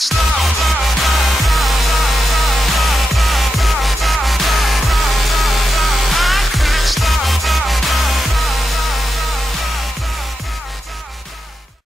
stop.